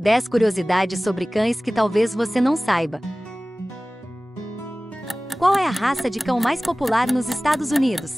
10 curiosidades sobre cães que talvez você não saiba. Qual é a raça de cão mais popular nos Estados Unidos?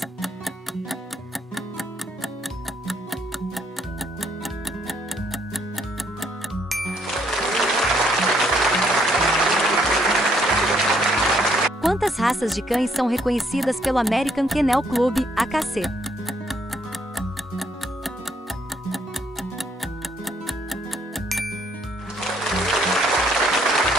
Quantas raças de cães são reconhecidas pelo American Kennel Club, AKC?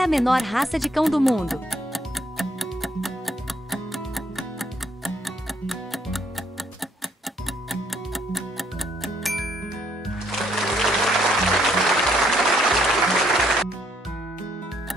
É a menor raça de cão do mundo?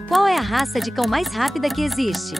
Qual é a raça de cão mais rápida que existe?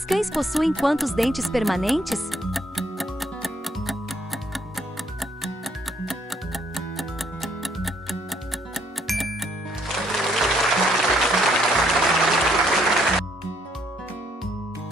Os cães possuem quantos dentes permanentes?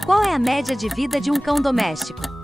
Qual é a média de vida de um cão doméstico?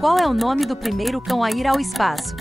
Qual é o nome do primeiro cão a ir ao espaço?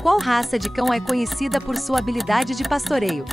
Qual raça de cão é conhecida por sua habilidade de pastoreio?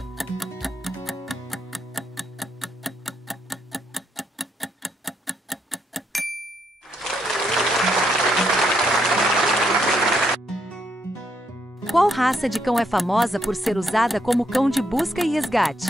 Qual raça de cão é famosa por ser usada como cão de busca e resgate?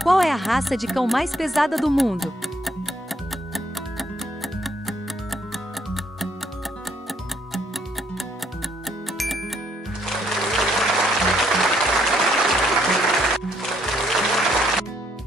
Qual é a raça de cão mais pesada do mundo?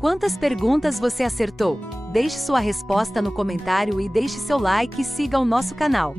Quantas perguntas você acertou? Deixe sua resposta no comentário e deixe seu like e siga o nosso canal.